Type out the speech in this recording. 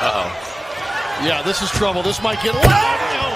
Uh oh. Yeah, this is trouble. This might get. Oh,